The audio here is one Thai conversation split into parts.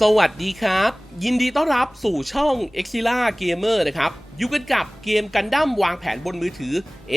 สวัสดีครับ ยินดีต้อนรับสู่ช่อง e x i l a Gamer นะครับ อยู่กันกับเกมกันดั้มวางแผนบนมือถือ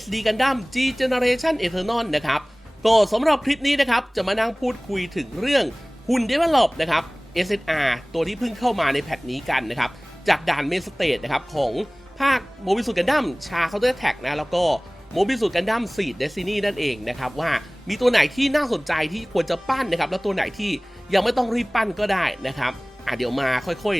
SD กันดั้ม G Generation Eternal นะครับก็สำหรับคลิปนี้นะครับ จะมานั่งพูดคุยถึงเรื่องหุ่น Develop นะครับ SSR ตัวที่เพิ่งเข้ามาในแพทนี้กันนะครับ จากด่านเมนสเตทนะครับ ของภาคโมบิสุกันดั้มชาเคาน์เตอร์แท็กนะแล้วก็ โมบิสุดกันดั้มซีดเดซินี่นั่นเองนะครับว่ามีตัวไหนที่น่าสนใจที่ควรจะปั้นนะครับแล้วตัวไหนที่ยังไม่ต้องรีบปั้นก็ได้นะครับอะเดี๋ยวมาค่อย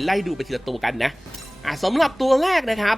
ๆ ไล่ดูไปทีละตัวกันนะอะสำหรับตัวแรกนะครับ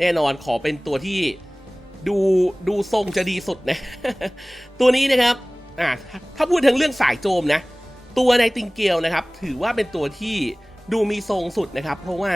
แน่นอนขอเป็นตัวที่ดูดูทรงจะดีสุดนะตัวนี้นะครับอะถ้าถ้าพูดถึงเรื่องสายโจมนะ ตัวในติงเกลนะครับ ถือว่าเป็นตัวที่ดูมีทรงสุดนะครับ เพราะว่า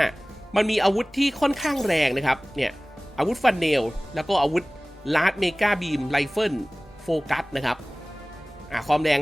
มันมีอาวุธที่ค่อนข้างแรงนะครับเนี่ย อาวุธฟันเนล แล้วก็อาวุธลาร์ดเมกาบีมไรเฟิลโฟกัสนะครับอะความแรง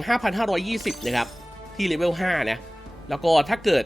5,520 นะครับ ที่เลเวล 5 นะ แล้วก็ถ้าเกิด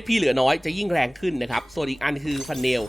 HP เหลือน้อยจะยิ่งแรงขึ้นนะครับ ส่วนอีกอันคือฟันเนล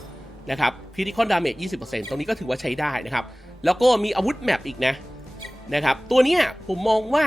นะครับคริติคอนดาเมจ20%ตรงนี้ก็ถือว่าใช้ได้นะครับ แล้วก็มีอาวุธแมปอีกนะนะครับ ตัวนี้ผมมองว่า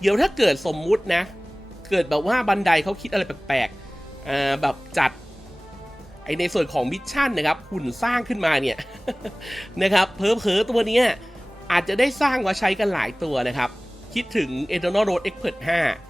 เดี๋ยวถ้าเกิดสมมุตินะ เกิดแบบว่าบันไดเขาคิดอะไรแปลกๆแบบจัด ไอในส่วนของมิชชั่นนะครับหุ่นสร้างขึ้นมาเนี่ยนะครับเพอเพอตัวเนี้ยอาจจะได้สร้างมาใช้กันหลายตัวนะครับ คิดถึง Eternal Road Expert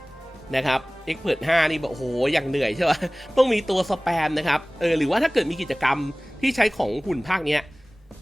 5 นะครับ Expert 5 นี่แบบโอ้โหอย่างเหนื่อยใช่ไหมต้องมีตัวสแปมนะครับเออหรือว่าถ้าเกิดมีกิจกรรมที่ใช้ของหุ่นภาคเนี้ย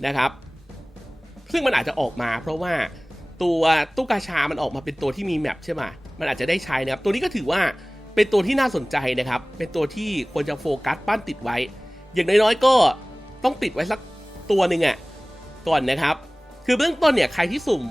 นะครับ ซึ่งมันอาจจะออกมา เพราะว่าตัวตู้กาชามันออกมาเป็นตัวที่มีแมปใช่ไหมมันอาจจะได้ใช้นะครับ ตัวนี้ก็ถือว่าเป็นตัวที่น่าสนใจนะครับ เป็นตัวที่ควรจะโฟกัสปั้นติดไว้ อย่างน้อยๆก็ต้องติดไว้สักตัวหนึ่งอะก่อนนะครับ คือเบื้องต้นเนี่ยใครที่สุ่ม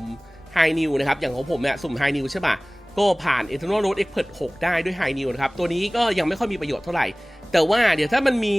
High New นะครับ อย่างของผมเนี่ยสุ่ม High New ใช่ป่ะ ก็ผ่าน Eternal Road Expert 6 ได้ด้วย High New นะครับ ตัวนี้ก็ยังไม่ค่อยมีประโยชน์เท่าไหร่ แต่ว่าเดี๋ยวถ้ามันมี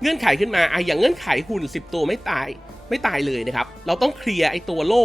เงื่อนไขขึ้นมาอะอย่างเงื่อนไขหุ่น 10 ตัวไม่ตายไม่ตายเลยนะครับ เราต้องเคลียร์ไอตัวโล่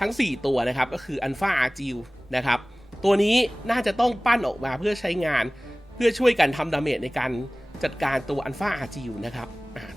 ทั้ง 4 ตัวนะครับ ก็คือ Alpha a r g i l นะครับ ตัวนี้น่าจะต้องปั้นออกมาเพื่อใช้งาน เพื่อช่วยกันทำดาเมจในการ จัดการตัว Alpha a r g i l นะครับ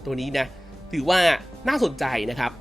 ตัวนี้นะถือว่าน่าสนใจนะครับ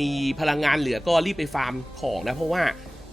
มีพลังงานเหลือก็รีบไปฟาร์มของนะเพราะว่า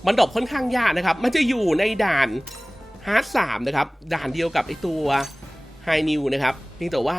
มันดรอปค่อนข้างยากนะครับ มันจะอยู่ในด่านฮาร์ดสามนะครับ ด่านเดียวกับไอตัวไฮนิวนะครับเพียงแต่ว่า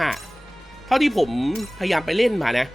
เท่าที่ผมพยายามไปเล่นมานะ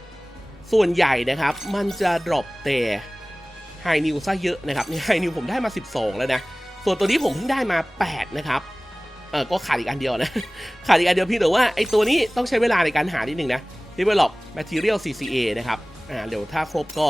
ส่วนใหญ่นะครับ มันจะดรอปแต่ไฮนิวซะเยอะนะครับในไฮนิวผมได้มา 12 แล้วนะ ส่วนตัวนี้ผมเพิ่งได้มา 8 นะครับ เออก็ขาดอีกอันเดียวนะ ขาดอีกอันเดียวพี่แต่ว่าไอตัวนี้ต้องใช้เวลาในการหานิดหนึ่งนะ Develop Material CCA นะครับ อ่าเดี๋ยวถ้าครบก็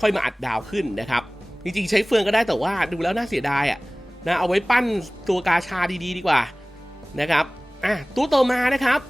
ค่อยมาอัดดาวขึ้นนะครับ จริงๆ ใช้เฟืองก็ได้แต่ว่าดูแล้วน่าเสียดายอะ่ะนะเอาไว้ปั้นตัวกาชาดีๆ ดีกว่านะครับ อะตัวต่อมานะครับ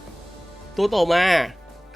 ตัวต่อมา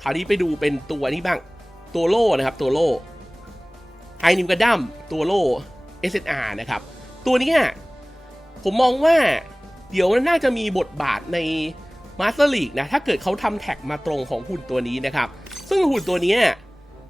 คราวนี้ไปดูเป็นตัวนี้บ้างตัวโล่นะครับตัวโล่ไฮนิมกระดัมตัวโล่ SNR นะครับ ตัวนี้อะผมมองว่า เดี๋ยวน่าจะมีบทบาทในมาสเตอร์ลีกนะ ถ้าเกิดเขาทำแท็กมาตรงของหุ่นตัวนี้นะครับ ซึ่งหุ่นตัวนี้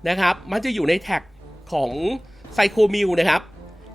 นะครับ มันจะอยู่ในแท็กของไซโคมิวนะครับ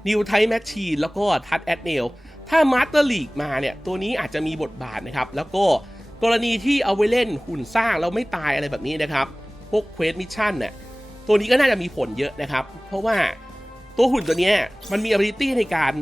นิวไทแมชชีนแล้วก็ทัดแอดเนลถ้ามาสเตอร์ลีกมาเนี่ย ตัวนี้อาจจะมีบทบาทนะครับ แล้วก็กรณีที่เอาไว้เล่นหุ่นสร้างแล้วไม่ตายอะไรแบบนี้นะครับ พวกเควสมิชชั่นเนี่ยตัวนี้ก็น่าจะมีผลเยอะนะครับ เพราะว่าตัวหุ่นตัวนี้มันมี ability ในการ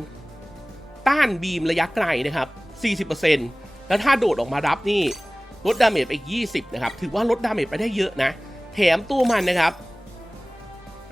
ต้านบีมระยะไกลนะครับ 40%แล้วถ้าโดดออกมารับนี่ลดดาเมจไปอีก 20 นะครับ ถือว่าลดดาเมจไปได้เยอะนะ แถมตัวมันนะครับ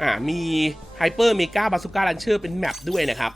อ่า มีไฮเปอร์เมกาบาซูการันเชอร์เป็นแมปด้วยนะครับ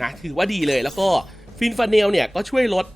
นะ ถือว่าดีเลย แล้วก็ฟินฟ a เนลเนี่ย ก็ช่วยลด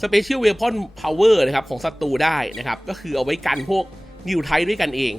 Special Weapon Power นะครับ ของศัตรูได้นะครับ ก็คือเอาไว้กันพวกนิวไทด้วยกันเอง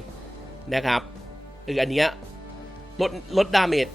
นะครับเอออันเนี้ยลดลดดาเมจ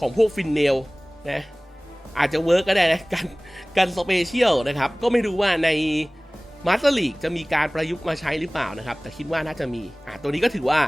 ของพวกฟินเนลนะ อาจจะเวิร์กก็ได้นะกันกันสเปเชียลนะครับ ก็ไม่รู้ว่าในมาสเตอร์ลีกจะมีการประยุกต์มาใช้หรือเปล่านะครับ แต่คิดว่าน่าจะมีอะตัวนี้ก็ถือว่า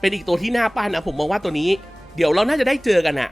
เป็นอีกตัวที่น่าปั้นนะผมมองว่าตัวนี้ เดี๋ยวเราน่าจะได้เจอกันอะ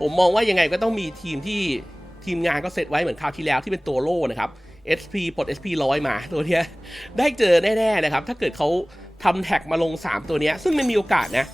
ผมมองว่ายังไงก็ต้องมีทีมที่ทีมงานก็เซตไว้เหมือนคราวที่แล้วที่เป็นตัวโล่นะครับ SP ปลด SP ร้อยมาตัวเนี้ยได้เจอแน่ๆนะครับ ถ้าเกิดเขาทำแท็กมาลง 3 ตัวเนี้ยซึ่งมันมีโอกาสนะ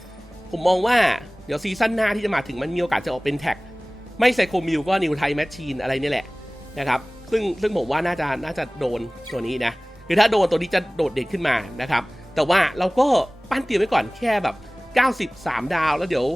ผมมองว่าเดี๋ยวซีซั่นหน้าที่จะมาถึงมันมีโอกาสจะออกเป็นแท็ก ไม่ไซโคมิวก็นิวไทแมชชีนอะไรนี่แหละนะครับซึ่งซึ่งผมว่าน่าจะน่าจะโดนตัวนี้นะคือถ้าโดนตัวนี้จะโดดเด่นขึ้นมานะครับ แต่ว่าเราก็ปั้นเตรียมไว้ก่อนแค่แบบ 93 ดาวแล้วเดี๋ยว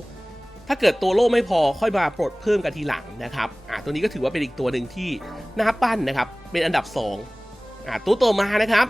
ถ้าเกิดตัวโล่ไม่พอค่อยมาปลดเพิ่มกันทีหลังนะครับอ่าตัวนี้ก็ถือว่าเป็นอีกตัวหนึ่งที่น้าปั้นนะครับ เป็นอันดับ2อ่าตัวต่อมานะครับ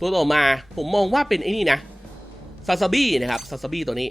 ตัวต่อมาผมมองว่าเป็นไอ้นี่นะซาซาบี้นะครับซาซาบี้ตัวนี้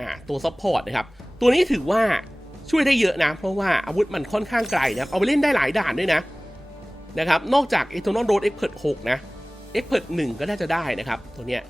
อ่าตัวซัพพอร์ตนะครับ ตัวนี้ถือว่า ช่วยได้เยอะนะ เพราะว่าอาวุธมันค่อนข้างไกลนะครับ เอาไปเล่นได้หลายด่านด้วยนะนะครับ นอกจากเอทอนอลโรดเอ็กเพิร์ด6นะเอ็กเพิร์ด1ก็น่าจะได้นะครับ ตัวเนี้ย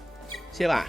ใช่ป่ะ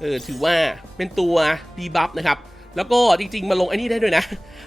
เออถือว่าเป็นตัวดีบัฟนะครับแล้วก็จริงๆ มาลงไอ้นี่ได้ด้วยนะ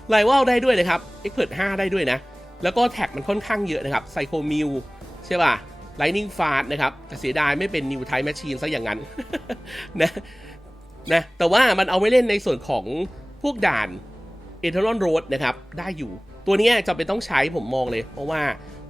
ไลว l ได้ด้วยนะครับเอ็กเพิร์ด5ได้ด้วยนะ แล้วก็แท็กมันค่อนข้างเยอะนะครับไซโคมิวใช่ป่ะไลนิ่งฟาสนะครับแต่เสียดายไม่เป็นนิวไทม์แมชชีนซะอย่างนั้นนะนะแต่ว่ามันเอาไว้เล่นในส่วนของพวกด่าน เอเทอรอนโรดนะครับได้อยู่ ตัวนี้จะเป็นต้องใช้ผมมองเลย เพราะว่า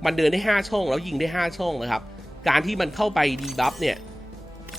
มันเดินได้ 5 ช่องแล้วยิงได้ 5 ช่องนะครับ การที่มันเข้าไปดีบัฟเนี่ย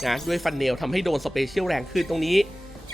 นะด้วยฟันเนลทำให้โดนสเปเชียลแรงขึ้นตรงนี้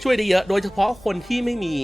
ช่วยได้เยอะ โดยเฉพาะคนที่ไม่มี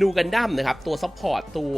นูกันดั้มนะครับ ตัวซัพพอร์ตตัว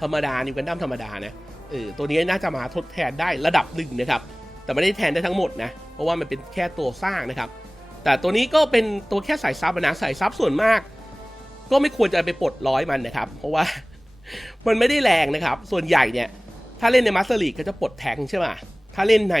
ธรรมดานิวกันดั้มธรรมดานะเออตัวนี้น่าจะมาทดแทนได้ระดับหนึ่งนะครับ แต่ไม่ได้แทนได้ทั้งหมดนะ เพราะว่ามันเป็นแค่ตัวสร้างนะครับ แต่ตัวนี้ก็เป็นตัวแค่สายซับอะนะสายซับส่วนมาก ก็ไม่ควรจะไปปลดร้อยมันนะครับ เพราะว่ามันไม่ได้แรงนะครับ ส่วนใหญ่เนี่ย ถ้าเล่นในมาสเตอร์ลีกก็จะปลดแทงใช่ไหมถ้าเล่นใน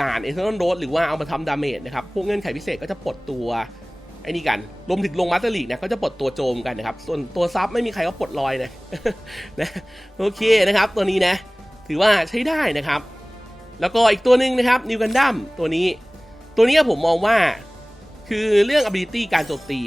ด่านเอเทอร์นโรดหรือว่าเอามาทำดาเมจนะครับ พวกเงื่อนไขพิเศษก็จะปลดตัวไอ้นี่กัน รวมถึงลงมาสเตอร์ลีกนะก็จะปลดตัวโจมกันนะครับ ส่วนตัวซับไม่มีใครก็ปลดลอยนะนะ โอเคนะครับ ตัวนี้นะ ถือว่าใช้ได้นะครับ แล้วก็อีกตัวหนึ่งนะครับนิวกันดัมตัวนี้ ตัวนี้ผมมองว่าคือเรื่อง ability การโจมตี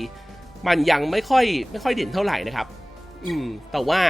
มันยังไม่ค่อยไม่ค่อยเด่นเท่าไหร่นะครับ อืม แต่ว่า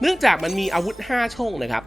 เนื่องจากมันมีอาวุธ 5 ช่องนะครับ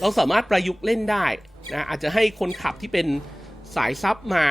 เราสามารถประยุกต์เล่นได้นะอาจจะให้คนขับที่เป็นสายซับมา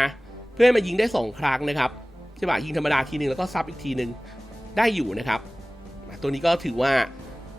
เพื่อให้มายิงได้ 2 ครั้งนะครับใช่ป่ะยิงธรรมดาทีหนึ่งแล้วก็ซับอีกทีหนึ่งได้อยู่นะครับ ตัวนี้ก็ถือว่า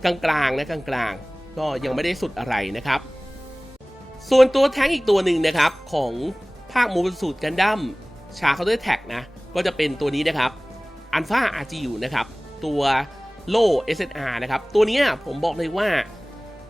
กลางๆนะกลางๆ ก็ยังไม่ได้สุดอะไรนะครับ ส่วนตัวแท้งอีกตัวหนึ่งนะครับของภาคโมบิลสูตรกันดั้มชาเคาน์เตอร์แท็กนะก็จะเป็นตัวนี้นะครับ อันฟาอาร์จิวนะครับตัวโล่ SNR นะครับตัวเนี้ยผมบอกเลยว่า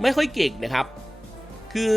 ไม่ค่อยเก่งนะครับคือ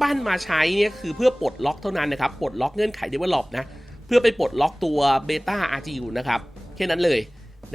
ปั้นมาใช้เนี่ยคือเพื่อปลดล็อกเท่านั้นนะครับปลดล็อกเงื่อนไขเดเวลลอปนะเพื่อไปปลดล็อกตัวเบต้า RGU นะครับแค่นั้นเลย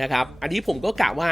นะครับอันนี้ผมก็กะว่า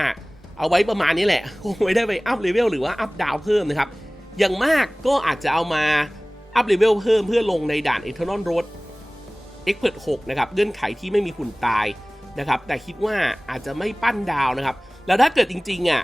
เอาไว้ประมาณนี้แหละคงไม่ได้ไปอัพเลเวลหรือว่าอัพดาวเพิ่มนะครับอย่างมากก็อาจจะเอามาอัพเลเวลเพิ่มเพื่อลงในด่าน Eternal Road Expert 6นะครับเงื่อนไขที่ไม่มีหุ่นตายนะครับ แต่คิดว่าอาจจะไม่ปั้นดาวนะครับ แล้วถ้าเกิดจริงๆอะ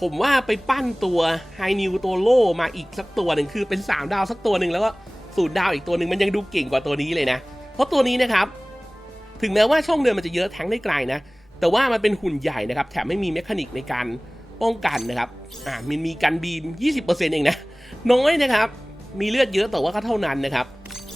ผมว่าไปปั้นตัวไฮนิวตัวโลมาอีกสักตัวหนึ่งคือเป็น 3 ดาวสักตัวหนึ่งแล้วก็ศูนย์ดาวอีกตัวหนึ่งมันยังดูเก่งกว่าตัวนี้เลยนะ เพราะตัวนี้นะครับ ถึงแม้ว่าช่องเดินมันจะเยอะแทงได้ไกลนะ แต่ว่ามันเป็นหุ่นใหญ่นะครับ แถมไม่มีเมคานิกในการป้องกันนะครับอ่ามันมีกันบีม 20%เองนะน้อยนะครับ มีเลือดเยอะแต่ว่าก็เท่านั้นนะครับ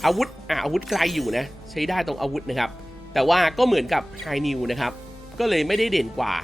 อาวุธอ่าอาวุธไกลอยู่นะ ใช้ได้ตรงอาวุธนะครับ แต่ว่าก็เหมือนกับไฮนิวนะครับ ก็เลยไม่ได้เด่นกว่า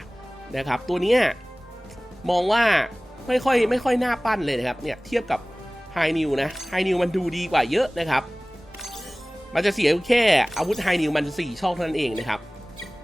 นะครับ ตัวนี้มองว่าไม่ค่อยไม่ค่อยน่าปั้นเลยนะครับ เนี่ยเทียบกับไฮนิวนะไฮนิวมันดูดีกว่าเยอะนะครับ มันจะเสียแค่อาวุธไฮนิวมัน 4 ช่องเท่านั้นเองนะครับ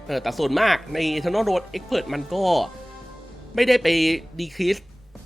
เออแต่ส่วนมากใน Eternal Road Expert มันก็ไม่ได้ไปดีค e ส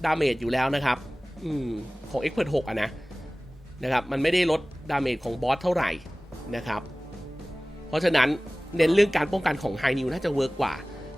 ดาเมจอยู่แล้วนะครับ อืมของ Expert 6อะนะ นะครับ มันไม่ได้ลดดาเมจของบอสเท่าไหร่นะครับ เพราะฉะนั้นเน้นเรื่องการป้องกันของไฮนิวน่าจะเวิร์กกว่า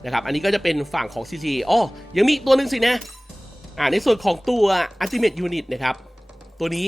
นะครับ อันนี้ก็จะเป็นฝั่งของ CG อ๋อ ยังมีตัวหนึ่งสินะ อ่า ในส่วนของตัว Ultimate Unit นะครับ ตัวนี้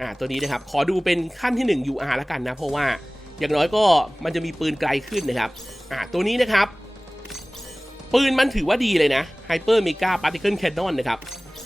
อ่า ตัวนี้นะครับ ขอดูเป็นขั้นที่ 1 UR แล้วกันนะ เพราะว่าอย่างน้อยก็มันจะมีปืนไกลขึ้นนะครับ อ่า ตัวนี้นะครับ ปืนมันถือว่าดีเลยนะ Hyper Mega Particle Cannon นะครับ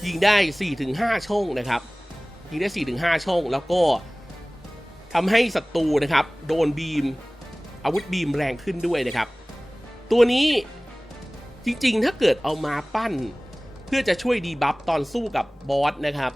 ยิงได้ 4-5 ช่องนะครับ ยิงได้4-5ช่อง แล้วก็ทำให้ศัตรูนะครับ โดนบีม อาวุธบีมแรงขึ้นด้วยนะครับ ตัวนี้จริงๆ ถ้าเกิดเอามาปั้น เพื่อจะช่วยดีบัฟตอนสู้กับบอสนะครับ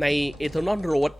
ใน Eternal Road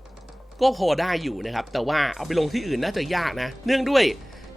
ก็พอได้อยู่นะครับ แต่ว่าเอาไปลงที่อื่นน่าจะยากนะ เนื่องด้วย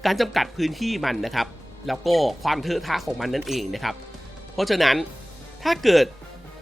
การจำกัดพื้นที่มันนะครับ แล้วก็ความเทอะทะของมันนั่นเองนะครับ เพราะฉะนั้นถ้าเกิด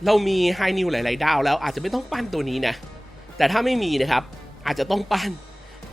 เรามีไฮนิวหลาย ๆ ดาวแล้วอาจจะไม่ต้องปั้นตัวนี้นะ แต่ถ้าไม่มีนะครับ อาจจะต้องปั้น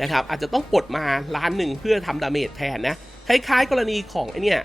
นะครับ อาจจะต้องปลดมาล้านหนึ่งเพื่อทำดาเมจแทนนะ คล้าย ๆ กรณีของไอเนี่ย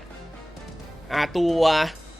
ตัว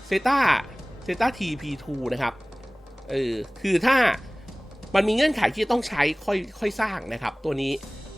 เซตาเซตาทีพีทูนะครับ เออ คือถ้ามันมีเงื่อนไขที่ต้องใช้ค่อยค่อยสร้างนะครับ ตัวนี้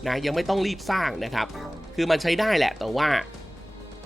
นะยังไม่ต้องรีบสร้างนะครับ คือมันใช้ได้แหละแต่ว่า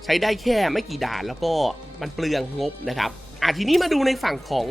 ใช้ได้แค่ไม่กี่ด่านแล้วก็มันเปลืองงบนะครับ อะทีนี้มาดูในฝั่งของ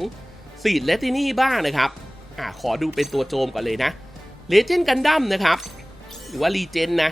สีดเลตินี่บ้างนะครับอะขอดูเป็นตัวโจมก่อนเลยนะเลเจนด์กันดั้มนะครับ หรือว่ารีเจนนะ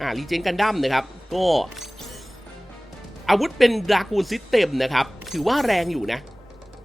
อ่ารีเจนกันดั้มนะครับ ก็อาวุธเป็นดรากูลซิสเต็มนะครับ ถือว่าแรงอยู่นะ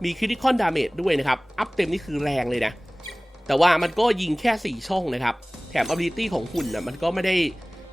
มีคริติคอนดาเมจด้วยนะครับ อัพเต็มนี่คือแรงเลยนะ แต่ว่ามันก็ยิงแค่ 4 ช่องนะครับ แถม ability ของหุ่นนะมันก็ไม่ได้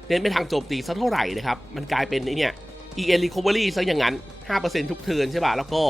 เน้นไปทางโจมตีสักเท่าไหร่นะครับ มันกลายเป็นไอเนี่ย EN recovery ซะอย่างนั้น 5%ทุกเทิร์นใช่ป่ะ แล้วก็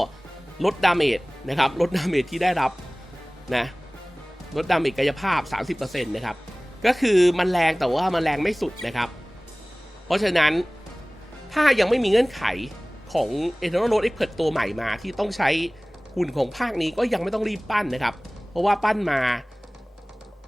ลดดาเมจนะครับ ลดดาเมจที่ได้รับนะ ลดดาเมจกายภาพ 30%นะครับ ก็คือมันแรงแต่ว่ามันแรงไม่สุดนะครับ เพราะฉะนั้นถ้ายังไม่มีเงื่อนไขของ Eternal Road Expert ตัวใหม่มาที่ต้องใช้หุ่นของภาคนี้ก็ยังไม่ต้องรีบปั้นนะครับ เพราะว่าปั้นมา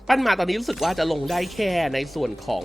ปั้นมาตอนนี้รู้สึกว่าจะลงได้แค่ในส่วนของ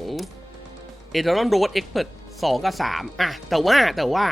Eternal Road Expert 2 กับ 3 อะ แต่ว่าแต่ว่า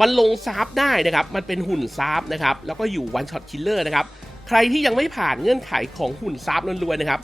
มันลงซาร์ฟได้นะครับ มันเป็นหุ่นซาร์ฟนะครับ แล้วก็อยู่ One Shot Killer นะครับ ใครที่ยังไม่ผ่านเงื่อนไขของหุ่นซาร์ฟล้วนๆนะครับ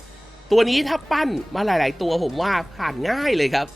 ตัวนี้ถ้าปั้นมาหลาย ๆ ตัวผมว่าผ่านง่ายเลยครับ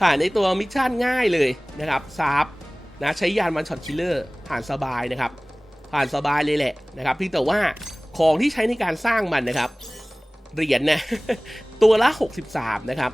ผ่านในตัวมิชชั่นง่ายเลยนะครับซาร์ฟนะใช้ยานวันช็อตคิลเลอร์ผ่านสบายนะครับ ผ่านสบายเลยแหละนะครับเพียงแต่ว่าของที่ใช้ในการสร้างมันนะครับเหรียญนะตัวละ 63 นะครับ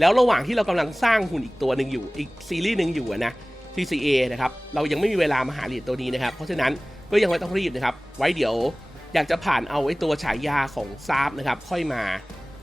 แล้วระหว่างที่เรากำลังสร้างหุ่นอีกตัวหนึ่งอยู่ อีกซีรีส์หนึ่งอยู่นะ TCA นะครับ เรายังไม่มีเวลามาหาเหรียญตัวนี้นะครับ เพราะฉะนั้นก็ยังไม่ต้องรีบนะครับ ไว้เดี๋ยวอยากจะผ่านเอาไอ้ตัวฉายาของซาร์ฟนะครับ ค่อยมา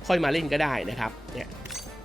ค่อยมาเล่นก็ได้นะครับ เนี่ย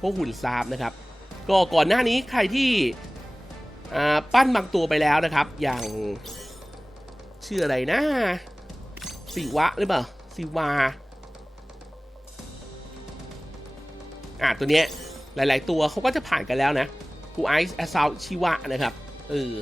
พวกหุ่นซาร์ฟนะครับ ก็ก่อนหน้านี้ใครที่อ่าปั้นบางตัวไปแล้วนะครับ อย่างชื่ออะไรนะสิวะหรือเปล่าสิวาอ่าตัวเนี้ย หลาย ๆ ตัวเขาก็จะผ่านกันแล้วนะกูไอซ์แอสซาวชิวะนะครับเออ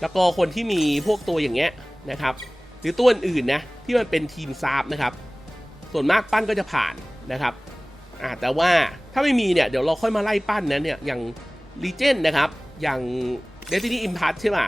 แล้วก็คนที่มีพวกตัวอย่างเงี้ยนะครับ หรือตัวอื่นๆนะที่มันเป็นทีมซาบนะครับ ส่วนมากปั้นก็จะผ่านนะครับอ่าแต่ว่าถ้าไม่มีเนี่ยเดี๋ยวเราค่อยมาไล่ปั้นนะเนี่ยอย่างลีเจนนะครับ อย่าง Destiny Impact ใช่ป่ะ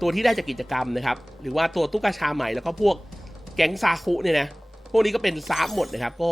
ตัวที่ได้จากกิจกรรมนะครับ หรือว่าตัวตุ๊กชาใหม่แล้วก็พวกแก๊งซาคุเนี่ยนะพวกนี้ก็เป็นซาบหมดนะครับ ก็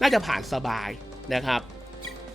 น่าจะผ่านสบายนะครับ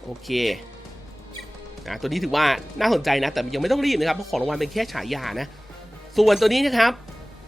โอเคอะตัวนี้ถือว่าน่าสนใจนะ แต่ยังไม่ต้องรีบนะครับเพราะของรางวัลเป็นแค่ฉายานะ ส่วนตัวนี้นะครับ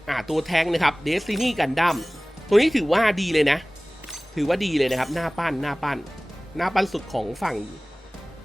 อ่าตัวแทงนะครับ Destiny Gundam ตัวนี้ถือว่าดีเลยนะ ถือว่าดีเลยนะครับ หน้าปั้นหน้าปั้น หน้าปั้นสุดของฝั่ง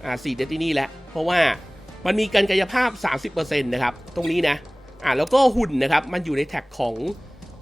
อ่าสี่เดตินี่แหละเพราะว่ามันมีการกายภาพ 30%นะครับ ตรงนี้นะอ่าแล้วก็หุ่นนะครับ มันอยู่ในแท็กของ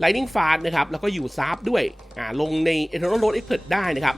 Lightning Fast นะครับ แล้วก็อยู่ซาร์ฟด้วยอ่าลงใน Eternal Road Expert ได้นะครับ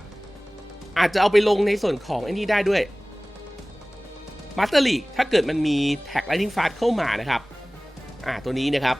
อาจจะเอาไปลงในส่วนของไอ้นี่ได้ด้วย Master League ถ้าเกิดมันมีแท็ก Lightning Fast เข้ามานะครับ อ่าตัวนี้นะครับ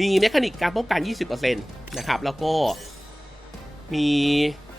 มีเมคานิกการป้องกัน 20%นะครับ แล้วก็มี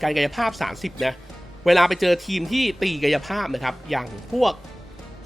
การกายภาพ 30 นะ เวลาไปเจอทีมที่ตีกายภาพนะครับ อย่างพวก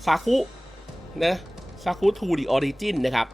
ซาคุนะซาคุทูดิออริจินนะครับ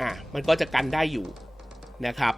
อ่ามันก็จะกันได้อยู่นะครับ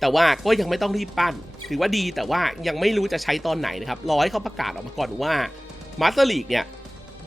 แต่ว่าก็ยังไม่ต้องรีบปั้น ถือว่าดีแต่ว่ายังไม่รู้จะใช้ตอนไหนนะครับ รอให้เขาประกาศออกมาก่อนว่ามาสเตอร์ลีกเนี่ย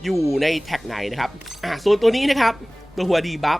อยู่ในแท็กไหนนะครับอ่าส่วนตัวนี้นะครับ ตัวหัวดีบัฟ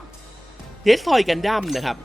เดสทอยกันดั้มนะครับ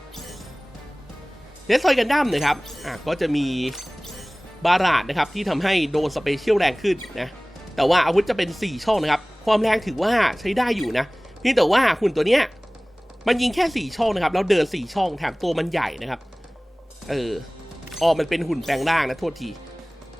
เดสทอยกันดั้มนะครับอะก็จะมีบาราดนะครับที่ทำให้โดนสเปเชียลแรงขึ้นนะแต่ว่าอาวุธจะเป็น 4 ช่องนะครับ ความแรงถือว่าใช้ได้อยู่นะเพียงแต่ว่าหุ่นตัวเนี้ยมันยิงแค่ 4 ช่องนะครับแล้วเดิน 4 ช่องแถมตัวมันใหญ่นะครับ เอออ๋อมันเป็นหุ่นแปลงร่างนะโทษที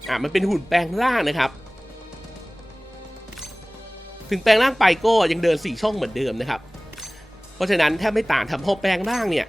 อะมันเป็นหุ่นแปลงร่างนะครับ ถึงแปลงร่างไปก็ยังเดิน4ช่องเหมือนเดิมนะครับ เพราะฉะนั้นแทบไม่ต่างทำพอแปลงร่างเนี่ย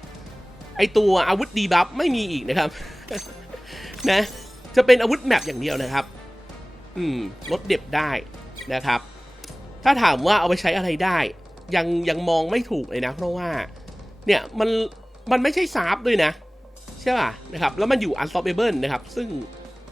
ไอตัวอาวุธดีบัฟไม่มีอีกนะครับ นะ จะเป็นอาวุธแมปอย่างเดียวนะครับ อืมลดเด็บได้นะครับ ถ้าถามว่าเอาไปใช้อะไรได้ ยังยังมองไม่ถูกเลยนะ เพราะว่า เนี่ยมันมันไม่ใช่ซาร์ฟด้วยนะ ช่ป่ะนะครับแล้วมันอยู่ unstoppable นะครับ ซึ่ง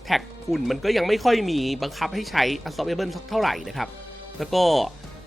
แท็กหุ่นมันก็ยังไม่ค่อยมีบังคับให้ใช้ unstoppable สักเท่าไหร่นะครับ แล้วก็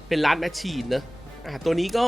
เป็นร้านแมชชีนนะอ่าตัวนี้ก็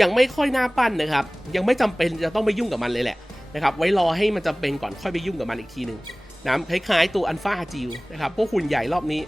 ยังไม่ค่อยน่าปั้นนะครับ ยังไม่จำเป็นจะต้องไปยุ่งกับมันเลยแหละนะครับไว้รอให้มันจำเป็นก่อนค่อยไปยุ่งกับมันอีกทีหนึ่งนะคล้ายๆตัวอันฟาจิวนะครับพวกหุ่นใหญ่รอบนี้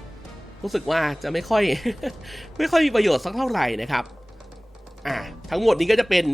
รู้สึกว่าจะไม่ค่อย ไม่ค่อยมีประโยชน์สักเท่าไหร่นะครับอ่าทั้งหมดนี้ก็จะเป็น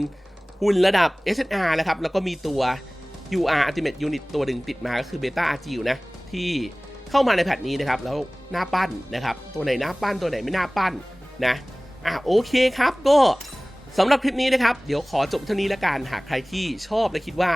หุ่นระดับ SNR นะครับ แล้วก็มีตัว UR Ultimate Unit ตัวหนึ่งติดมาก็คือ Beta a r g i l นะ ที่เข้ามาในแพทนี้นะครับ แล้วหน้าปั้นนะครับ ตัวไหนหน้าปั้นตัวไหนไม่หน่าปั้นนะอะโอเคครับก็สำหรับคลิปนี้นะครับ เดี๋ยวขอจบเท่านี้ละกันหากใครที่ชอบและคิดว่า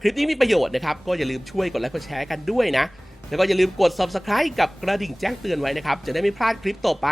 คลิปนี้มีประโยชน์นะครับ ก็อย่าลืมช่วยกดไลค์กดแชร์กันด้วยนะ แล้วก็อย่าลืมกด subscribe กับกระดิ่งแจ้งเตือนไว้นะครับ จะได้ไม่พลาดคลิปต่อไป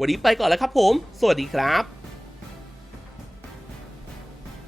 วันนี้ไปก่อนแล้วครับผม สวัสดีครับ